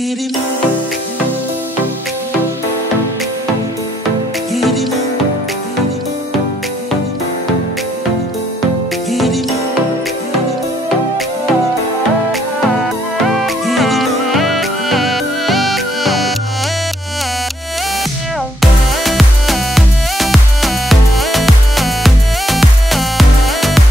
तेरी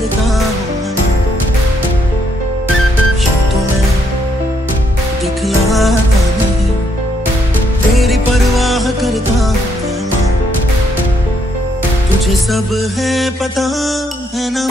डरता हूँ यूँ दिखलाता नहीं, तेरी परवाह करता हूँ तुझे सब है पता है ना,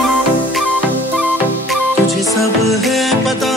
तुझे सब है पता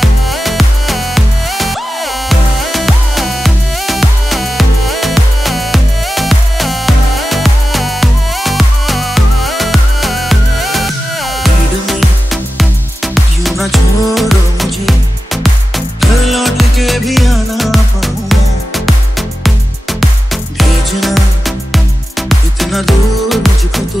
मुझको तो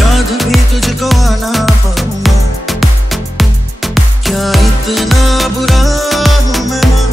याद भी तुझको आना पाऊँगा। क्या इतना बुरा माँ?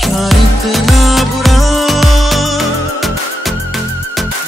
क्या इतना बुरा?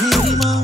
मेरी माँ।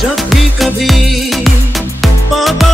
जब भी कभी पापा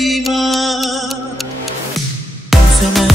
थामेगी माँ मैं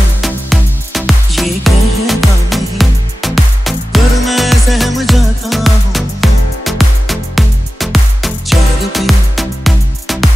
ये कहता नहीं, पर मैं सहम जाता हूँ।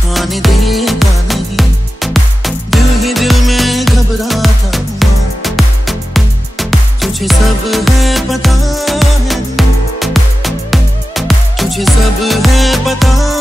आने देता नहीं, दिल ही दिल में घबराता हूँ। तुझे सब है पता है, तुझे सब है पता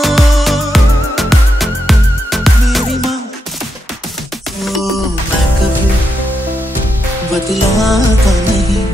बतलाता नहीं,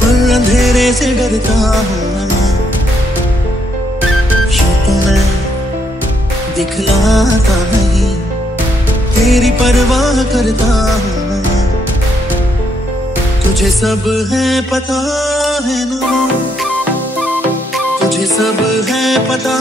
पर अंधेरे से डरता हूँ तो मैं दिखलाता नहीं, तेरी परवाह करता हूँ तुझे सब है पता है ना, तुझे सब है पता